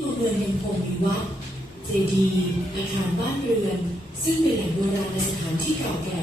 โรงเรือน ยังคงมีวัด เจดีย์อาคารบ้านเรือน ซึ่งเป็นแหล่งโบราณสถานที่เก่าแก่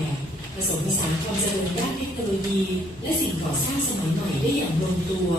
ผสมผสานความเจริญด้านเทคโนโลยี และสิ่งก่อสร้างสมัยใหม่ได้อย่างลงตัว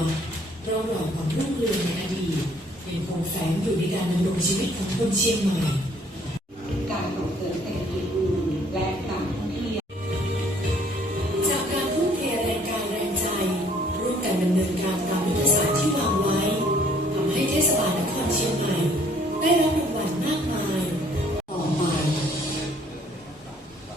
เราหล่อความรุ่งเรืองในอดีตยังคงแฝงอยู่ในการดำรงชีวิตของคนเชียงใหม่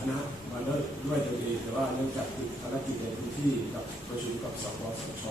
คณะมาด้วยด้วยตัวเองแต่ว่าเนื่องจากติดภารกิจในพื้นที่กับประชุมกับสปสช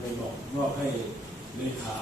เลยบอกมอบให้เลขา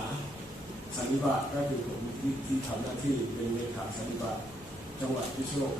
สันนิบาตก็คือผมที่ที่ทำหน้าที่เป็นเลขาสันนิบาตจังหวัดพิษณุโลก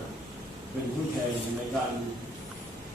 เป็นผู้แทนในการ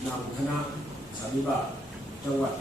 นำคณะสันนิบาตจังหวัด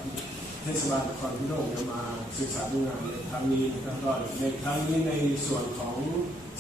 เทศบาลนครพิษณุโลกมาศึกษาดูงานในครั้งนี้นะครับก็ในครั้งนี้ในส่วนของ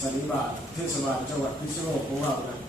สันนิบาตเทศบาลจังหวัดพิษณุโลกของเรานะ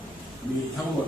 มีทั้งหมด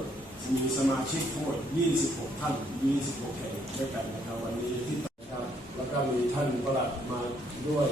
มีสมาชิกทั้งหมด 26 ท่าน 26 แห่งด้วยกันนะครับ วันนี้ที่นะครับ แล้วก็มีท่านประหลัดมาด้วย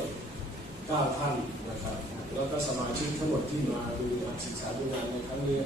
9 ท่านนะครับ แล้วก็สมาชิกทั้งหมดที่มาดูงานศึกษาดูงานในครั้งนี้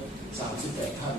38 ท่าน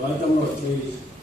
ร้อยตำรวจตรี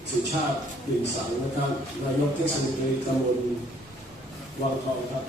สุชาติกลิ่นสังนะครับ นายกเทศมนตรีตำบลวังทองครับ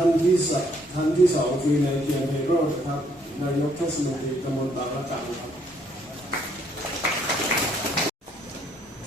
ท่านที่สท่านที่สองคือนายเทียนเทโรจน์นะครับนายกเทศมนตรีตำบลบางระกังครับ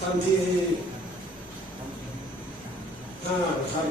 ท่านที่ห้านะครับ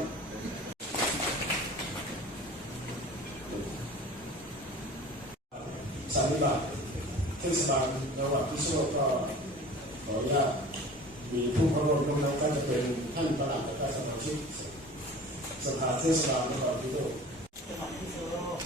สาริบาตเทศบาลจังหวัดพิษณุโลกก็ขออนุญาตมีผู้เข้าร่วมร่วมนั้นก็จะเป็นท่านประหลัดและก็สมาชิกสภาเทศบาลนครพิษณุโลก จังหวัดพิษณุโลก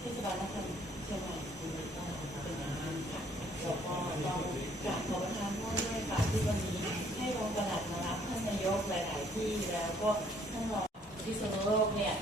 เทศบาลนครเชียงใหม่คุณต้องเป็นอย่างนั้นค่ะแล้วก็ต้องกราบขอประทานโทษด้วยค่ะที่วันนี้ให้รองปลัดมารับท่านนายกหลาย ๆ ที่แล้วก็ท่านรองพิษณุโลกเนี่ย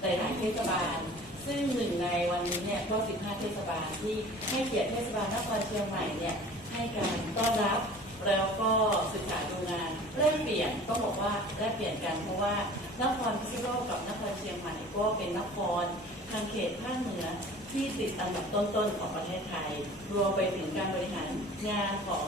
หลาย ๆ เทศบาล ซึ่งหนึ่งในวันนี้เนี่ยก็ 15 เทศบาลที่ ให้เกียรติเทศบาลนครเชียงใหม่เนี่ยให้การต้อนรับแล้วก็ศึกษาดูงานแลกเปลี่ยนต้องบอกว่าแลกเปลี่ยนกันเพราะว่านครพิษณุโลกกับนครเชียงใหม่ก็เป็นนครทางเขตภาคเหนือที่ติดอันดับต้นๆของประเทศไทย รวมไปถึงการบริหารงานของ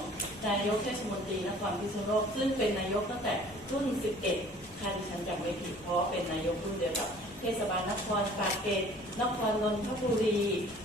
นายกเทศมนตรีนครพิษณุโลกซึ่งเป็นนายกตั้งแต่รุ่น 11 ค่ะดิฉันจำไม่ผิดเพราะเป็นนายกรุ่นเดียวกับ เทศบาลนครปากเกร็ดนครนนทบุรี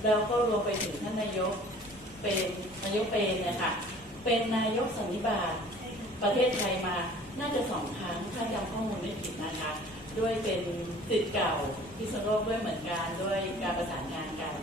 แล้วก็รวมไปถึงท่านนายกเป็นนายกเป็นเนี่ยค่ะเป็นนายกสันนิบาตประเทศไทยมาน่าจะสองครั้งถ้าจำข้อมูลไม่ผิดนะคะ ด้วยเป็นสิทธิ์เก่าพิษณุโลกด้วยเหมือนกันด้วยการประสานงานกัน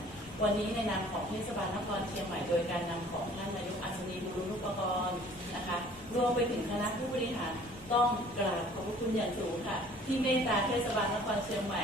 วันนี้ในนามของเทศบาลนครเชียงใหม่โดยการนำของท่านนายกอัศนีบุรุณุปกรณ์นะคะรวมไปถึงคณะผู้บริหาร ต้องกราบขอบพระคุณอย่างสูงค่ะ ที่เมตตาเทศบาลนครเชียงใหม่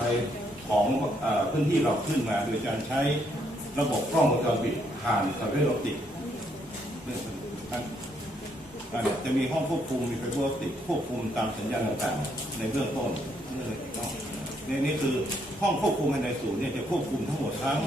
ปของอพื้นที่เราขึ้นมาโดยการใช้ระบบกล้องวงจรปิดผ่านสายเวลโอปติก อ่าจะมีห้องควบคุมมีไฟเบอร์ออปติกควบคุมตามสัญญาณต่างๆในเบื้องต้นนี่เลยเนาะนี่นี่คือห้องควบคุมภายในศูนย์เนี่ยจะควบคุมทั้งหมดทั้ง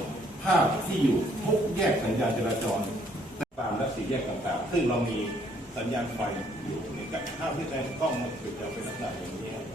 ภาพที่อยู่ทุกแยกสัญญาณจราจรตามและสี่แยกต่างๆ ซึ่งเรามีสัญญาณไฟอยู่ในกับภาพที่ในกล้องมันจะเป็นลักษณะอย่างนี้ครับ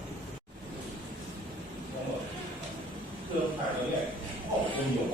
เครือข่ายเราเนี่ยของคุณอยู่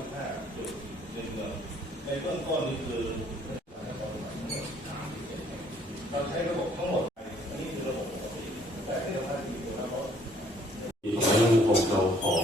615จุดในเมืองในเบื้องต้นนี่คือ เราใช้ระบบทั้งหมดอันนี้คือระบบปกติแต่ที่สำคัญคือระบบ ของเรื่องผมเราของ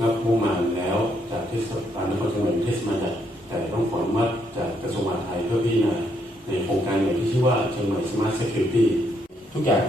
บงบประมาณแล้วจากเทศบาลนครเชียงใหม่เทศบาลจากแต่ต้องขออนุมัติจากกระทรวงมหาดไทยเพื่อพิจารณาในโครงการใหญ่ที่ชื่อว่าเชียงใหม่สมาร์ทเซ u r ริตี้ทุกอย่าง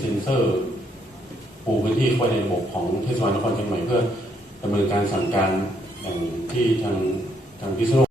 เซ็นเซอร์ปูพื้นที่เข้าไปในระบบของเทศบาลนครเชียงใหม่เพื่อดำเนินการสั่งการอย่างที่ทางทางพิษณุโล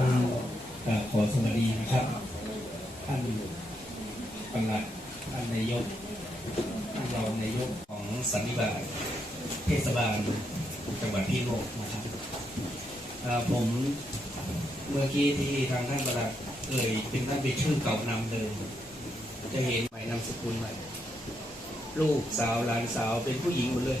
าวหลานสาวเป็นผู้หญิงหมดเลย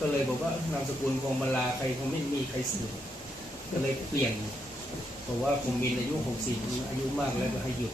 ก็เลยบอกว่านามสกุลคงมาลาใครคงไม่มีใครสืบก็เลยเปลี่ยนบอกว่าผมมีอายุหกสิบอายุมากแล้วก็ให้หยุด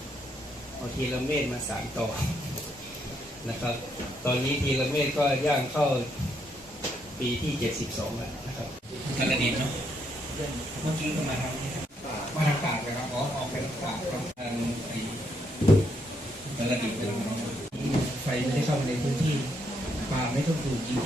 เอาทีละเมตรมาสานต่อนะครับ ตอนนี้ทีละเมตรก็ย่างเข้าปีที่เจ็ดสิบสองแล้วนะครับกระดินเนาะเมื่อกี้ก็มาทางนี้ครับมาทางปากเลยครับอ๋อออกไปทางปากครับทางไอ้กระดินเลยนะครับไฟไม่ได้เข้ามาในพื้นที่ ป่าไม่ต้องถูกจริง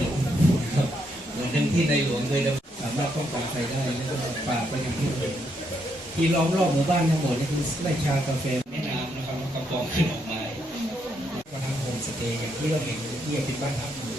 ครับเหมือนที่ในหลวงเคยดำสามารถป้องกันไฟได้แล้วก็ฝากไปอย่างที่อื่นที่ล้อมรอบหมู่บ้านทั้งหมดนี่คือไร่ชากาแฟแม่น้ำนะครับแล้วก็กองขึ้นออกมาก็ทำโฮมสเตย์อย่างที่เราเห็นที่เป็นบ้านพักอยู่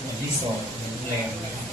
หมู่ที่สองโรงแรมนะครับ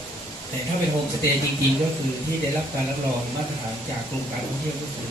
แต่ถ้าเป็นโฮมสเตย์จริง ๆ ก็คือที่ได้รับการรับรองมาตรฐานจากกรมการท่องเที่ยวก็คือ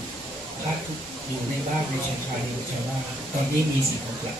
พักอยู่ในบ้านในชายคาเดียวชาวบ้านตอนนี้มีสี่หกหลัง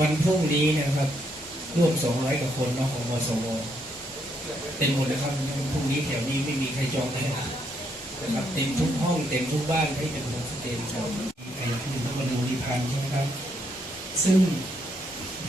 วันพรุ่งนี้นะครับ ร่วม200กว่าคนเนาะของวสวเต็มหมดเลยครับพรุ่งนี้แถวนี้ไม่มีใครจองเลยนะครับเต็มทุกห้องเต็มทุกบ้านที่เป็นโฮมสเตย์ครับไอ้ที่ต้องมาดูรีพันธ์ใช่ไหมครับ ซึ่ง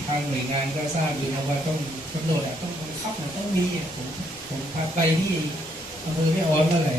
ทางหน่วยงานก็ทราบอยู่นะว่าต้องกำหนดอะต้องบังคับมันต้องมีผมผมพาไปที่อำเภอแม่ออนเมื่อไหร่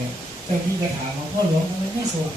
เจ้าที่กระถามว่าพ่อหลวงทำไมไม่ส่ง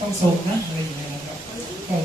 ต้องส่งนะอะไรอย่างเงี้ยนะครับก็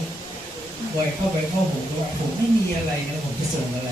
บ่อยเข้าไปพ่อผมว่าผมไม่มีอะไรนะผมจะส่งอะไร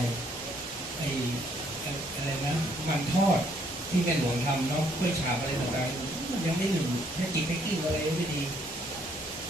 ไออะไรนะมันทอดที่แม่หลวงทำเนาะกล้วยฉาบอะไรต่างๆมันยังไม่หนึ่งแค่กินแค่กิ้งอะไรไม่ดี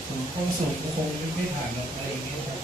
ผมก็ส่งก็คงไม่ผ่านหรอกอะไรอย่างเงี้ยครับ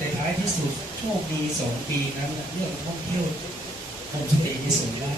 สุดโชคดีสองปีนั้นน่ะเรื่องท่องเที่ยวผมทะเลที่ส่งได้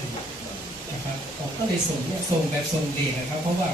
นะครับผมก็เลยส่งเนี่ยส่งแบบส่งเดชนะครับ เพราะว่า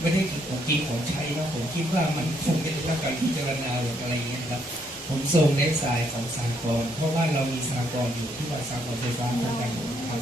ไม่ได้ถือของกินของใช้นะผมคิดว่ามันคงได้รับการพิจารณาหรืออะไรเงี้ยครับ ผมส่งในสายของสากลเพราะว่าเรามีสากลอยู่ที่ว่าสากลไฟฟ้าเหมือนกันนะครับ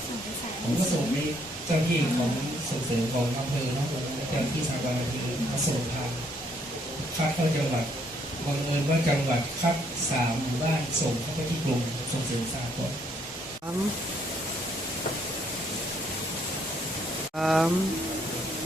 ผมก็ส่งในเจ้าที่ของส่งเสริมของอำเภอนะผมเจ้าที่สากลอำเภอมาส่งทางคัดเข้าจังหวัดบังเอิญว่าจังหวัดคัดสามหมู่บ้านส่งเข้าไปที่กลุ่มส่งเสริมสากลสาม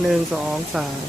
หนึ่งสองสาม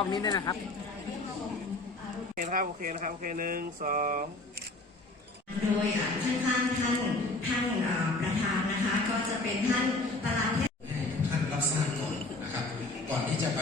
ล้องนี้ด้วยนะครับ โอเคนะครับ โอเคนะครับ โอเคหนึ่งสองโดยอ่าข้างๆท่านท่านอ่าประธานนะคะ ก็จะเป็นท่านปลัดให้ท่านรับทราบก่อนนะครับ ก่อนที่จะไป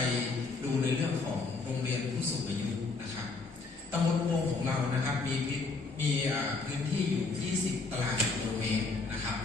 ดูในเรื่องของโรงเรียนผู้สูงอายุนะครับตำบลอุโมงค์ของเรานะครับ มีพิมีอ่าพื้นที่อยู่ 20 ตารางกิโลเมตรนะครับ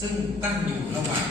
ซึ่งตั้งอยู่ระหว่าง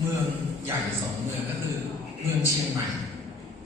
เมืองใหญ่สองเมืองก็คือเมืองเชียงใหม่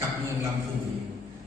กับเมืองลำพูน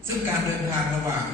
ซึ่งการเดินทางระหว่าง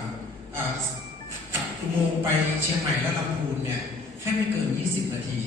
อุโมงไปเชียงใหม่และลำพูนเนี่ยให้ไม่เกิน 20 นาที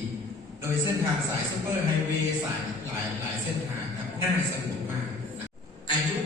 โดยเส้นทางสายซูเปอร์ไฮเวย์สายหลายหลายเส้นทางครับง่ายสะดวกมาก อายุ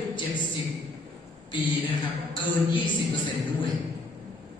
70 ปีนะครับ เกิน 20%ด้วย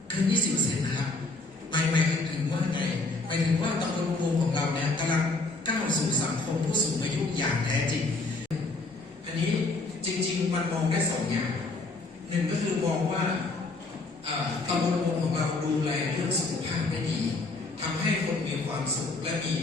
เกิน 20%นะครับหมายหมายถึงว่าไงหมายถึงว่าตำบลอุโมงของเราเนี่ยกำลังก้าวสู่สังคมผู้สูงอายุอย่างแท้จริง อันนี้ จริง ๆ มันมองได้สองอย่างหนึ่งก็คือมองว่าตำบลอุโมงของเราดูแลเรื่องสุขภาพได้ดีทำให้คนมีความสุขและมี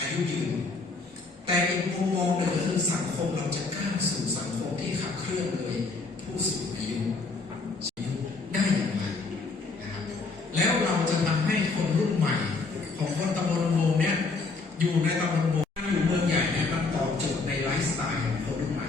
อายุยืน แต่อีกมุมมองหนึ่งก็คือสังคมเราจะก้าวสู่สังคมที่ขับเคลื่อนโดยผู้สูงอายุอายุได้อย่างไรนะครับแล้วเราจะทำให้คนรุ่นใหม่ ของคนตำบลอุโมงค์เนี่ยอยู่ในตำบลอุโมงค์อยู่เมืองใหญ่เนี่ยมันตอบโจทย์ในไลฟ์สไตล์ของคนรุ่นใหม่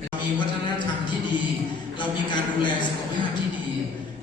เรามีวัฒนธรรมที่ดี เรามีการดูแลสุขภาพที่ดี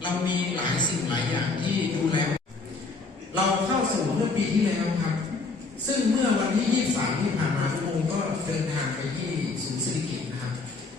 เรามีหลายสิ่งหลายอย่างที่ดูแล เราเข้าสู่เมื่อปีที่แล้วครับ ซึ่งเมื่อ วันที่23ที่ผ่านมาทุกองค์ก็เดินทางไปที่ศูนย์เศรษฐกิจนะครับ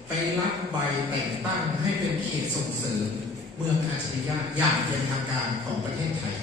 ไปรับใบแต่งตั้งให้เป็นเขตส่งเสริมเมืองอาชียะอย่างเป็นทางการของประเทศไทย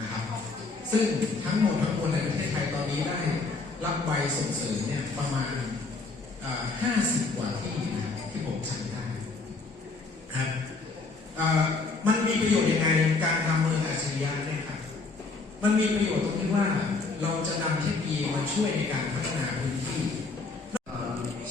นะครับ ซึ่งทั้งหมดทั้งมวลในประเทศไทยตอนนี้ได้รับใบส่งเสริมเนี่ยประมาณห้าสิบกว่าที่นะครับที่ผมจำได้นะครับอ่ามันมีประโยชน์ยังไงการทำเมืองอาชียะเนี่ยครับมันมีประโยชน์ตรงที่ว่า เราจะนำเทคโนโลยีมาช่วยในการพัฒนาพื้นที่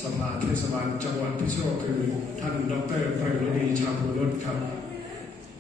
สภาเทศบาลจังหวัดพิษณุโลกคือท่านดรไพรณีชาภูรสครับ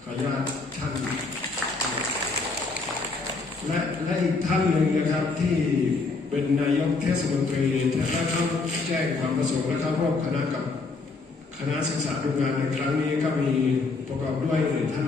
ขออนุญาตท่าน และและอีกท่านหนึ่งนะครับที่เป็นนายกเทศมนตรีและเข้าแจ้งความประสงค์และเข้าร่วมคณะกับคณะศึกษาดูงานในครั้งนี้ก็มีประกอบด้วยท่าน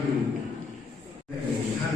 ท่าน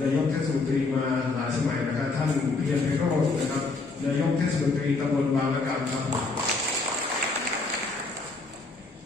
นายกเทศมนตรีมาหลายสมัยนะครับ ท่านเพียรไพโรจน์นะครับ นายกเทศมนตรีตำบลบางละกำครับ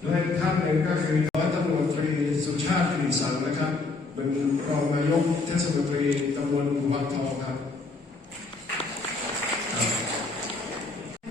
และท่านหนึ่งก็คือร้อยตำรวจตรีสุชาติกิติสังนะครับ เป็นรองนายกเทศมนตรีตำบลวังทองครับ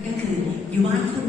ก็คืออยู่บ้าน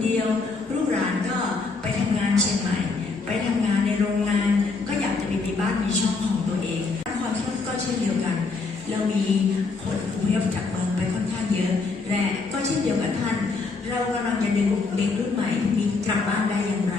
เช่นเดียวกันเรามีคนอพยพจากเมืองไปค่อนข้างเยอะ และก็เช่นเดียวกับท่าน เรากำลังจะดึงเด็กรุ่นใหม่ที่มีกลับบ้านได้อย่างไร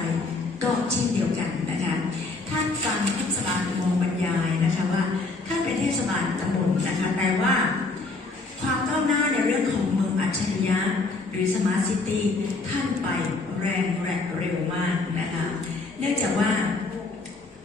ก็เช่นเดียวกันนะคะท่านฟังเทศบาลมองบรรยายนะคะว่า ท่านเป็นเทศบาลตำบลนะคะแต่ว่า ความก้าวหน้าในเรื่องของเมืองอัจฉริยะหรือสมาร์ทซิตี้ท่านไปแรงและเร็วมากนะคะเนื่องจากว่า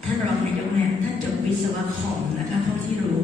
ท่านรองนายกเนี่ยท่านจบวิศวะคอมนะคะเท่าที่รู้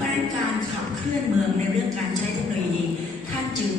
เพราะฉะนั้นการขับเคลื่อนเมืองในเรื่องการใช้เทคโนโลยีท่านจึง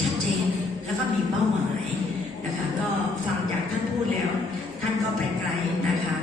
ชัดเจนแล้วก็มีเป้าหมายนะคะก็ฟังจากท่านพูดแล้ว ท่านก็ไปไกลนะคะ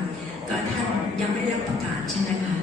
ก็ท่านยังไม่ได้ประกาศใช่ไหมคะ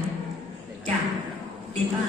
จากดิป้า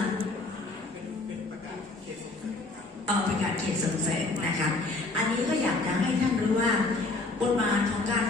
เออป็นการเขียนส่งเสริมนะคะ อันนี้ก็อยากจะให้ท่านรู้ว่าบทบาทของการ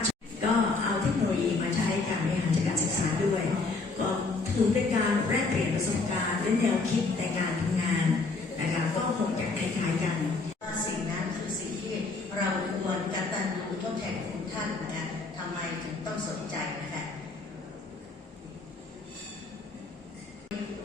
คล้ายๆกันว่าสิ่งนั้นคือสิ่งที่เราควรกตัญญูทดแทนคุณท่านนะคะทำไมถึงต้องสนใจนะคะ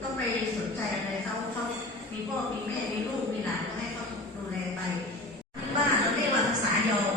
ต้องไปสนใจอะไรเขาเขามีพ่อมีแม่มีลูกมีหลานก็ให้เขาดูแลไปว่าเราเรียกว่าภาษายอม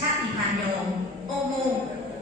ชาติพันธุ์ยอมโอโม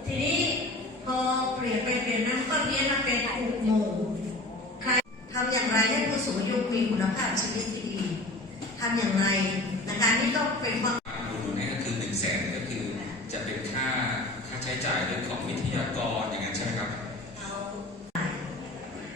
ทีนี้พอเปลี่ยนไปเปลี่ยนนั้นก็เรียนมาเป็นอุโมงค์ใครทำอย่างไรให้ผู้สูงอายุมีคุณภาพชีวิต ทำอย่างไรนะคะนี่ก็เป็นความ ดูนี่ก็คือหนึ่งแสนก็คือจะเป็นค่าค่าใช้จ่ายเรื่องของวิทยากรอย่างนั้นใช่ไหมครับ เอา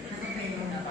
แล้วก็เป็นอะ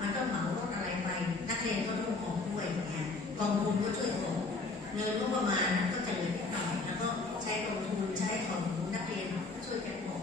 มันก็เหมารถอะไรไป นักเรียนก็ต้องของด้วยเนี่ยกองทุนก็ช่วยของเงินก็ประมาณนั้นก็จะเหลือนิดหน่อยแล้วก็ใช้กองทุนใช้ของนักเรียนช่วยกันของ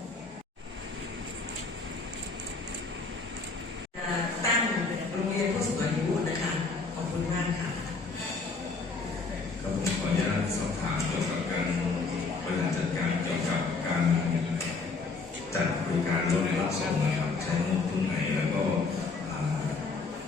ตั้งโรงเรียนผู้สูงอายุนะคะ ขอบคุณมากค่ะ ก็ผมขออนุญาตสอบถามเกี่ยวกับการบริหารจัดการเกี่ยวกับการจัดบริการรถรับส่งนะครับใช้งบทุนไหนแล้วก็อ่า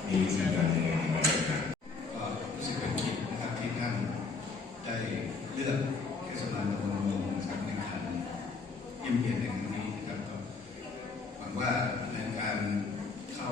มีวิธีการยังไงในการจัดการ ก็รู้สึกเป็นเกียรตินะครับที่ท่านได้เลือกเทศบาลตำบลเมืองนะครับในการเยี่ยมเยียนในครั้งนี้นะครับก็หวังว่าในการเข้า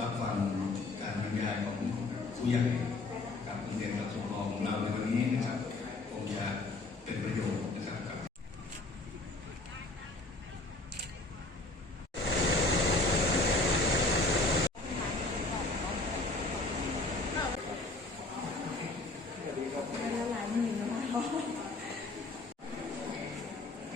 รับฟังการบรรยายของผู้ใหญ่กับโรงเรียนกับสมรของเราในวันนี้นะครับคงจะเป็นประโยชน์นะครับกับ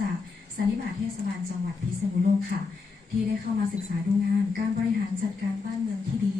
จาก สันนิบาตเทศบาลจังหวัดพิษณุโลกค่ะ ที่ได้เข้ามาศึกษาดูงาน การบริหารจัดการบ้านเมืองที่ดี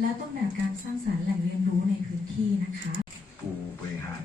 และต้นแบบการสร้างสรรค์แหล่งเรียนรู้ในพื้นที่นะคะผู้บริหาร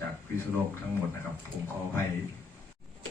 จากพิษณุโลกทั้งหมดนะครับ ผมขออภัย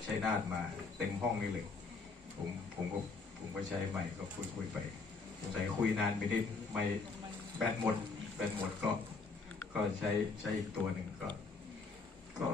ใช้นาดมาเต็มห้องนี่เลย ผมผมก็ผมก็ใช้ใหม่ก็คุยคุยไปสงสัยคุยนานไปนิดไม่แบตหมดแบตหมดก็ ก็ใช้ใช้อีกตัวหนึ่งก็ ก็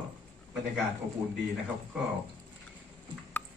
บรรยากาศอบอุ่นดีนะครับ ก็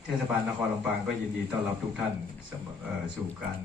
เทศบาลนครลำปางก็ยินดีต้อนรับทุกท่านส,สู่การ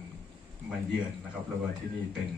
มาเยือนนะครับแล้วก็ที่นี่เป็น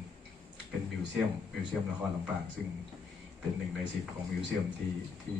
เป็นมิวเซียมมิวเซียมนครลำปาง ซึ่งเป็นหนึ่งในสิบของมิวเซียมที่ที่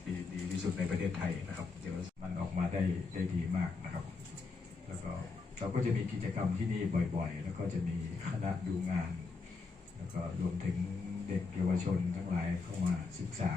ที่ดีที่สุดในประเทศไทยนะครับ เดี๋ยวมันออกมาได้ได้ดีมากนะครับ แล้วก็เราก็จะมีกิจกรรมที่นี่บ่อยๆ แล้วก็จะมีคณะดูงาน แล้วก็รวมถึงเด็กเยาวชนทั้งหลายเข้ามาศึกษา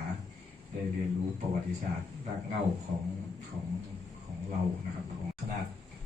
ได้เรียนรู้ประวัติศาสตร์รากเหง้าของของของเรานะครับของขนาด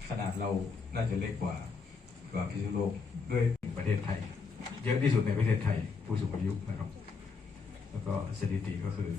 ขนาดเราน่าจะเล็กกว่ากว่าพิษณุโลกด้วยประเทศไทย เยอะที่สุดในประเทศไทย ผู้สูงอายุนะครับ แล้วก็สถิติก็คือ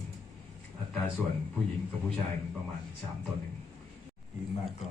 อัตราส่วนผู้หญิงกับผู้ชายมันประมาณสามต่อหนึ่งยิ่งมากก็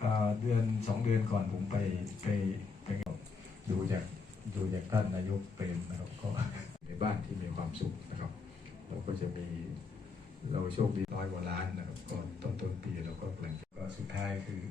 เอ่อเดือนสองเดือนก่อนผมไปไปไปดูจาก ดูจากท่านนายกเปรมนะครับก็ในบ้านที่มีความสุขนะครับ เราก็จะมีเราโชคดีร้อยกว่าล้านนะครับก็ต้นต้นปีเราก็กำลังก็สุดท้ายคือ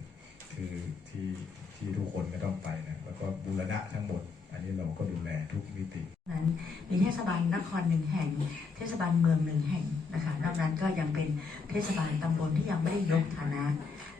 คือที่ที่ทุกคนก็ต้องไปนะแล้วก็บูรณะทั้งหมด อันนี้เราก็ดูแลทุกมิตินั้นมีเทศบาลนครหนึ่งแห่ง เทศบาลเมืองหนึ่งแห่งนะคะนอกนั้นก็ยังเป็นเทศบาลตำบลที่ยังไม่ได้ยกฐานะ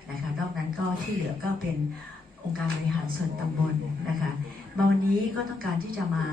นะคะนอกนั้นก็ที่เหลือก็เป็นองค์การบริหารส่วนตำบลนะคะ มาวันนี้ก็ต้องการที่จะมา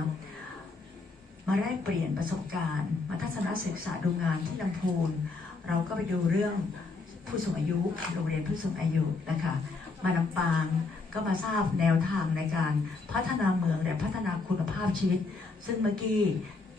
มาแลกเปลี่ยนประสบการณ์ มาทัศนศึกษาดูงานที่ลำพูน เราก็ไปดูเรื่องผู้สูงอายุโรงเรียนผู้สูงอายุนะคะมาลำปางก็มาทราบแนวทางในการพัฒนาเมืองและพัฒนาคุณภาพชีวิต ซึ่งเมื่อกี้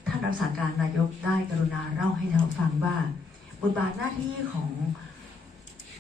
ท่านรักษาการนายกได้กรุณาเล่าให้เราฟังว่า บทบาทหน้าที่ของ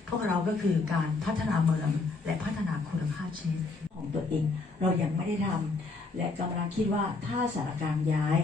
พวกเราก็คือการพัฒนาเมืองและพัฒนาคุณภาพชีวิตของตัวเอง เรายังไม่ได้ทำและกำลังคิดว่าถ้าสารกลางย้าย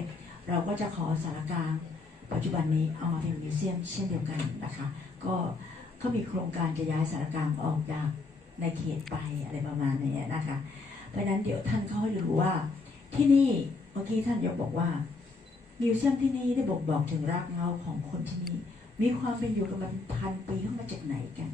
เราก็จะขอสารกลางปัจจุบันนี้เอามาเป็นมิวเซียมเช่นเดียวกันนะคะ ก็เขามีโครงการจะย้ายสารกลางออกจากในเขตไปอะไรประมาณนี้นะคะ เพราะฉะนั้นเดี๋ยวท่านเขาให้รู้ว่าที่นี่เมื่อกี้ท่านยกบอกว่ามิวเซียมที่นี่ได้บอกบอกถึงรากเหง้าของคนที่นี่ มีความเป็นอยู่กันมาพันปีเข้ามาจากไหนกัน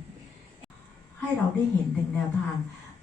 ให้เราได้เห็นถึงแนวทาง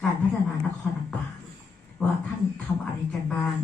การพัฒนานครลำปางว่าท่านทำอะไรกันบ้าง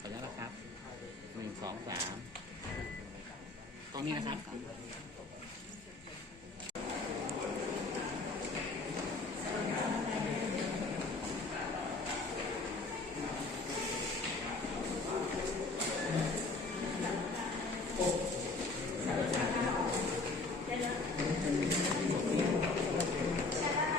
ขออนุญาตนะครับหนึ่งสองสามตรงนี้นะครับ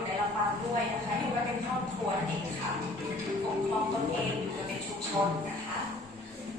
อยู่ในลำปางด้วยนะคะอยู่กันเป็นครอบครัวนั่นเองค่ะปกครองตนเองอยู่กันเป็นชุมชนนะคะ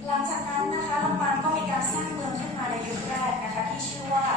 หลังจากนั้นนะคะลำปางก็มีการสร้างเมืองขึ้นมาในยุคแรกนะคะ ที่ชื่อว่า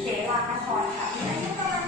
เขลางนครค่ะมีอายุประมาณ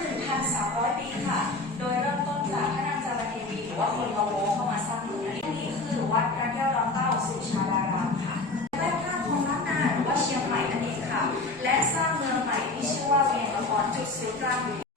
1,300 ปีค่ะ โดยเริ่มต้นจากพระนางจามเทวีหรือว่าคนละโวเข้ามาสร้างเมืองนั่นเองนี่คือวัดพระแก้วดอนเต้าสุชาดารามค่ะแรกท่าของล้านนาหรือว่าเชียงใหม่นั่นเองค่ะ และสร้างเมืองใหม่ที่ชื่อว่าเวียงละครจุดศูนย์กลาง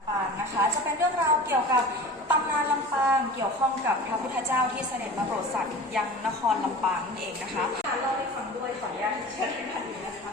เป็นเรื่องราวเกี่ยวกับตำนานลำปางเกี่ยวข้องกับพระพุทธเจ้าที่เสด็จมาโปรดสัตว์ยังนครลำปางนั่นเองนะคะค่ะเราได้ฟังด้วยขออนุญาตเชิญท่านนี้นะคะ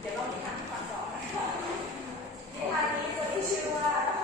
เดี๋ยวเราไปหาฟังต่อนะคะนิทานนี้จะมีชื่อว่านคร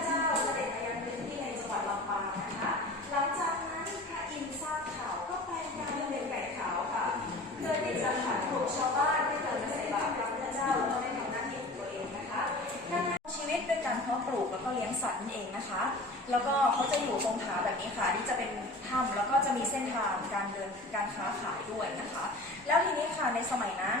นั่นเองนะคะ แล้วก็เขาจะอยู่ตรงผาแบบนี้ค่ะนี่จะเป็นถ้ำแล้วก็จะมีเส้นทางการเดินการค้าขายด้วยนะคะ แล้วทีนี้ค่ะในสมัยนั้น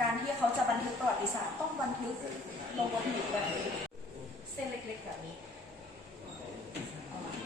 การที่เขาจะบันทึกประวัติศาสตร์ต้องบันทึกลงบนหินแบบนี้ เส้นเล็กๆแบบนี้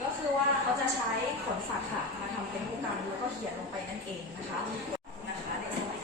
ก็คือว่าเขาจะใช้ขนสัตว์ค่ะมาทำเป็นผู้กันแล้วก็เขียนลงไปนั่นเองนะคะนะคะในสมัย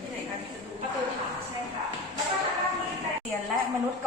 ที่ไหนกันประตูผาใช่ค่ะแล้วก็ทางด้านนี้เป็นเรียนแล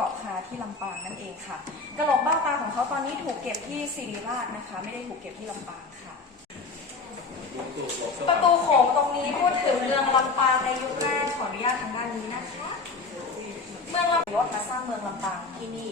ะมนุษย์เกาะคาที่ลำปางนั่นเองค่ะ กระโหลกบ้าตาของเขาตอนนี้ถูกเก็บที่ศิริราชนะคะ ไม่ได้ถูกเก็บที่ลำปางค่ะ ประตูโขงตรงนี้พูดถึงเมืองลำปางในยุคแรกขออนุญาตทางด้านนี้นะคะ เมืองลำยศมาสร้างเมืองลำปางที่นี่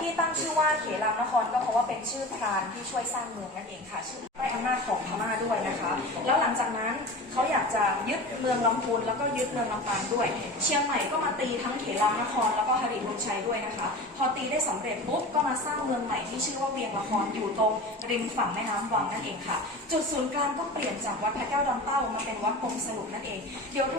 ที่ตั้งชื่อว่าเขลามนครก็เพราะว่าเป็นชื่อพรานที่ช่วยสร้างเมืองนั่นเองค่ะชื่อใต้อำนาจของพม่าด้วยนะคะ แล้วหลังจากนั้นเขาอยากจะยึดเมืองลำพูนแล้วก็ยึดเมืองลำปางด้วย เชียงใหม่ก็มาตีทั้งเขลามนครแล้วก็ฮาริบุญชัยด้วยนะคะ พอตีได้สำเร็จปุ๊บก็มาสร้างเมืองใหม่ที่ชื่อว่าเวียงละครอยู่ตรงริมฝั่งแม่น้ำวังนั่นเองค่ะ จุดศูนย์กลางก็เปลี่ยนจากวัดพระแก้วดำเต้ามาเป็นวัดปงสรุปนั่นเองเดี๋ยวทุ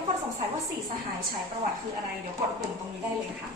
กคนสงสัยว่าสี่สหายฉายประวัติคืออะไรเดี๋ยวกดปุ่มตรงนี้ได้เลยค่ะ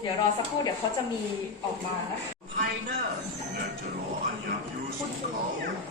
เดี๋ยวรอสักครู่เดี๋ยวเขาจะมีออกมานะคะไฮเนอร์และจะรออันอยากอยู่สุดเขา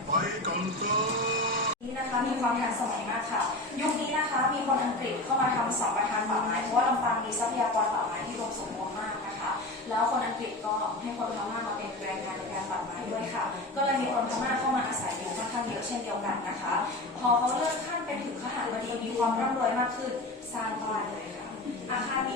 ไปกันเถอะนี่นะคะมีความทันสมัยมากค่ะ ยุคนี้นะคะมีคนอังกฤษเข้ามาทำสัมปทานป่าไม้เพราะว่าลำปางมีทรัพยากรป่าไม้ที่รวมสมบูรณ์มากนะคะ แล้วคนอังกฤษก็ให้คนพม่ามาเป็นแรงงานในการป่าไม้ด้วยค่ะ ก็เลยมีคนพม่าเข้ามาอาศัยอยู่ค่อนข้างเยอะเช่นเดียวกันนะคะ พอเขาเลื่อนขั้นเป็นถึงขหาบดีมีความร่ำรวยมากขึ้นสร้างบ้านเลยค่ะ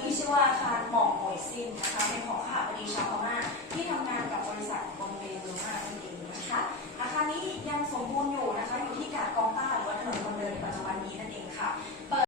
ที่ชื่อว่าอาคารหมอกหอยซินนะคะเป็นของข้าบดีชาวพม่าที่ทำงานกับบริษัทกนเบลูมานั่นเองนะคะอาคารนี้ยังสมบูรณ์อยู่นะคะอยู่ที่กาดกองต้าหรือว่าถนนคนเดินปัจจุบันนี้นั่นเองค่ะเปิด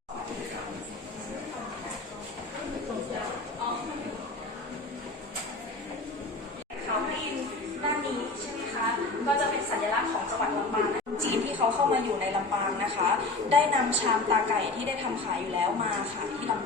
เขาพระอินทน้านี้ใช่ไหมคะก็จะเป็นสัญลักษณ์ของจังหวัดลำปางจีนที่เขาเข้ามาอยู่ในลำปางนะคะ ได้นำชามตาไก่ที่ได้ทำขายอยู่แล้วมาค่ะที่ลำ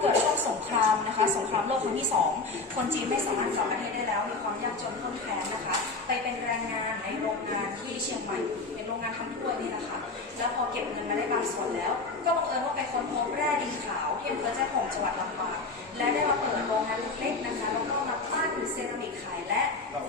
เกิดช่วงสงครามนะคะ สงครามโลกครั้งที่สองคนจีนไม่สามารถกลับประเทศได้แล้ว มีความยากจนข้นแค้นนะคะ ไปเป็นแรงงานในโรงงานที่เชียงใหม่เป็นโรงงานทำถ้วยนี่นะคะแล้วพอเก็บเงินมาได้บางส่วนแล้ว ก็บังเอิญว่าไปค้นพบแร่ดินขาวที่อำเภอแจ้ห่มจังหวัดลำปางและได้มาเปิดโรงงานเล็กๆนะคะ แล้วก็มาปั้นเซรามิกขายและ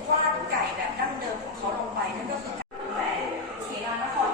วาดไก่แบบดั้งเดิมของเขาลงไปนั่นก็คือแต่เขตนคร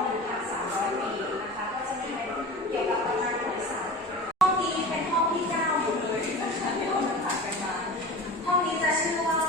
1,300 ปีนะคะ ก็จะมีเป็นเกี่ยวกับตำนานของศาสตร์ห้องนี้เป็นห้องที่เก้าอยู่เลยนะคะที่เราผ่านกันมา ห้องนี้จะชื่อว่า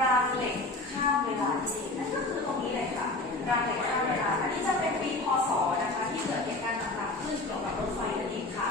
รางเหล็กข้ามเวลาจริงนั่นก็คือตรงนี้เลยค่ะ รางเหล็กข้ามเวลา อันนี้จะเป็นปีพศนะคะ ที่เกิดเหตุการณ์ต่างๆขึ้นเกี่ยวกับรถไฟนั่นเองค่ะ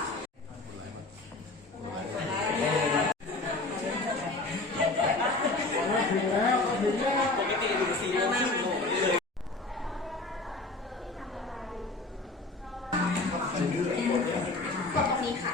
กดตรงนี้ค่ะ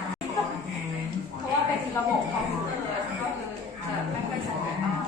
เพราะว่าเป็นระบบคอมพิวเตอร์ก็คือจะไม่ค่อยชัดเจนมาก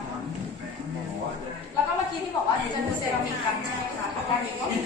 แล้วก็เมื่อกี้ที่บอกว่าจะดูเซรามิกกันใช่ไหมคะทางด้านนี้ก็มี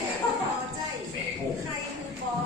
ใช่ใครคือบอล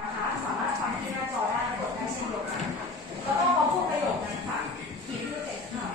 นะคะสามารถฟังที่หน้าจอได้กดได้เช่นเดียวกันค่ะแล้วก็พอพูดประโยคนั้นค่ะขีดเพื่อเสร็จค่ะ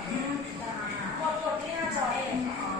กดกดที่หน้าจอได้เลยค่ะ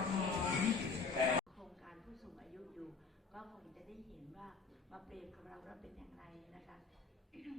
โครงการผู้สูงอายุอยู่ ก็คงจะได้เห็นว่ามาเปรียบกับเราแล้วเป็นอย่างไรนะคะ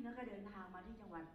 แล้วก็เดินทางมาที่จังหวัด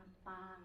ลำปาง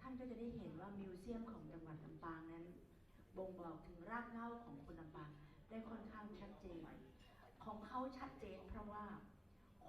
ท่านก็จะได้เห็นว่ามิวเซียมของจังหวัดลำปางนั้น บ่งบอกถึงรากเหง้าของคนลำปางได้ค่อนข้างชัดเจน ของเขาชัดเจนเพราะว่า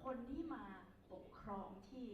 คนที่มาปกครองที่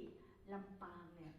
ลำปางเนี่ย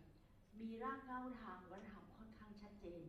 มีรากเหง้าทางวัฒนธรรมค่อนข้างชัดเจน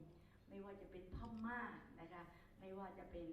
ไม่ว่าจะเป็นพม่านะคะไม่ว่าจะเป็น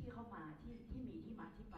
ที่เข้ามาที่ที่มีที่มาที่ไป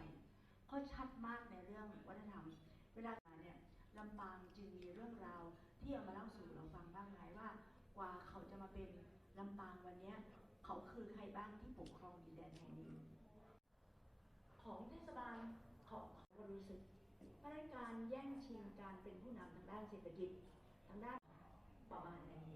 ก็ชัดมากในเรื่องวัฒนธรรม เวลาเนี่ยลำปางจึงมีเรื่องราวที่เอามาเล่าสู่เราฟังบ้างไหมว่ากว่าเขาจะมาเป็นลำปางวันนี้เขาคือใครบ้างที่ปกครองดินแดนแห่งนี้ ของเทศบาลของของรู้สึกเพระฉะนั้นการแย่งชิงการเป็นผู้นำทางด้านเศรษฐกิจทางด้านประมาณนี้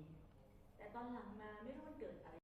แต่ตอนหลังมาไม่รู้มันเกิดอะไร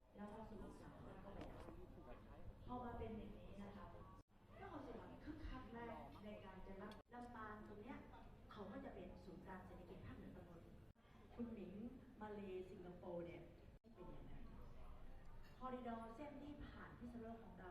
อริดอร์เส้นที่ผ่านพิษณุโลกของเรา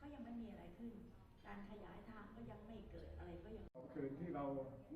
ก็ยังไม่มีอะไรขึ้น การขยายทางก็ยังไม่เกิดอะไรก็ยังคืนที่เรา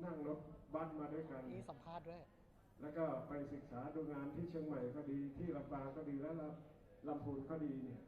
นั่งรถบัสมาด้วยกันมีสัมภาษณ์ด้วย แล้วก็ไปศึกษาดูงานที่เชียงใหม่ก็ดีที่ลำปางก็ดีแล้วลำพูนก็ดีเนี่ย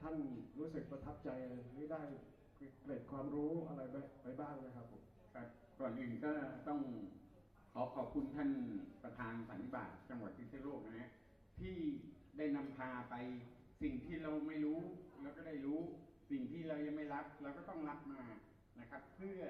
ท่านรู้สึกประทับใจหรือได้เกร็ดความรู้อะไรไปไปบ้างนะครับผมครับก่อนอื่นก็ต้องขอขอบคุณท่านประธานสันนิบาตจังหวัดพิษณุโลกนะฮะที่ได้นำพาไป สิ่งที่เราไม่รู้เราก็ได้รู้ สิ่งที่เรายังไม่รับเราก็ต้องรับมานะครับ เพื่อ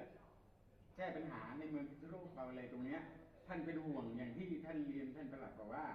แก้ปัญหาในเมืองพิษณุโลกเราอะไรตรงเนี้ย ท่านเป็นห่วงอย่างที่ท่านเรียนท่านประหลัดบอกว่า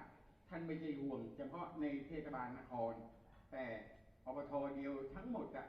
ท่านไม่ใช่ห่วง เฉพาะในเทศบาลนคร แต่อบทเดียวทั้งหมดอะ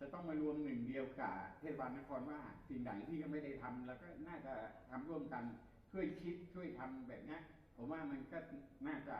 จะต้องมารวมหนึ่งเดียวกับเทศบาลนครว่าสิ่งไหนที่ยังไม่ได้ทำแล้วก็น่าจะทำร่วมกันช่วยคิดช่วยทำแบบนี้ผมว่ามันก็น่าจะ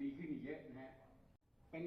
ดีขึ้นอีกเยอะนะฮะ เป็น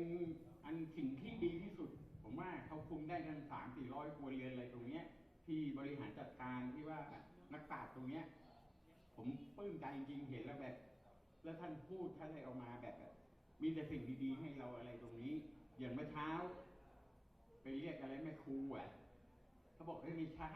อันสิ่งที่ดีที่สุด ผมว่าเขาคุมได้ทั้งสามสี่ร้อยครัวเรือนอะไรตรงเนี้ย ที่บริหารจัดการที่ว่านักปราชญ์ตรงเนี้ย ผมปลื้มใจจริงๆเห็นแล้วแบบ แล้วท่านพูดท่านอะไรออกมาแบบ มีแต่สิ่งดีๆให้เราอะไรตรงนี้ อย่างเมื่อเช้า ไปเรียกอะไรแม่ครูอะเขาบอกเฮ้ยไม่ใช่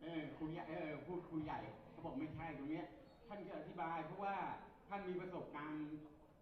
เออครูใหญ่เออพูดครูใหญ่เขาบอกไม่ใช่ตรงเนี้ย ท่านก็อธิบายเพราะว่าท่านมีประสบการณ์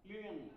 เรื่อง